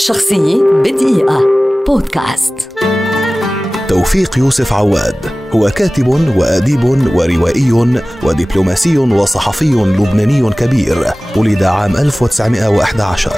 شخصية بدقيقة. بودكاست. توفيق يوسف عواد هو كاتب وأديب وروائي ودبلوماسي وصحفي لبناني كبير ولد عام 1911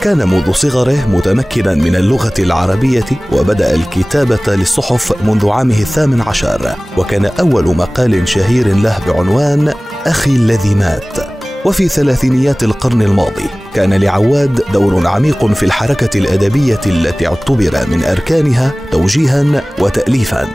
كان منذ صغره متمكنا من اللغة العربية وبدأ الكتابة للصحف منذ عامه الثامن عشر وكان أول مقال شهير له بعنوان أخي الذي مات. وفي ثلاثينيات القرن الماضي كان لعواد دور عميق في الحركة الأدبية التي اعتبر من أركانها توجيها وتأليفا.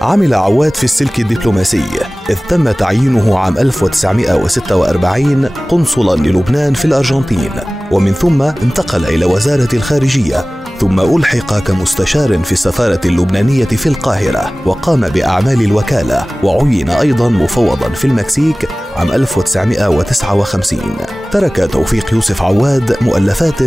عمل عواد في السلك الدبلوماسي إذ تم تعيينه عام 1946 قنصلا للبنان في الأرجنتين ومن ثم انتقل إلى وزارة الخارجية ثم ألحق كمستشار في السفارة اللبنانية في القاهرة وقام بأعمال الوكالة وعين أيضا مفوضا في المكسيك عام 1959 ترك توفيق يوسف عواد مؤلفات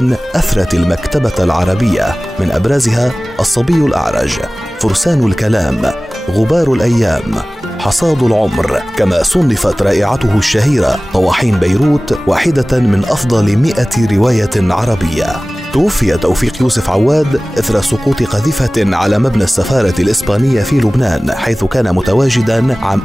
أثرت المكتبة العربية من أبرزها الصبي الأعرج فرسان الكلام غبار الأيام حصاد العمر. كما صنفت رائعته الشهيرة طواحين بيروت واحدة من أفضل مئة رواية عربية. توفي توفيق يوسف عواد إثر سقوط قذيفة على مبنى السفارة الإسبانية في لبنان حيث كان متواجدا عام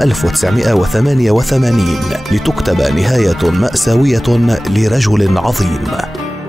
1988 لتكتب نهاية مأساوية لرجل عظيم.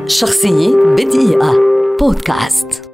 شخصية بدقيقة. بودكاست.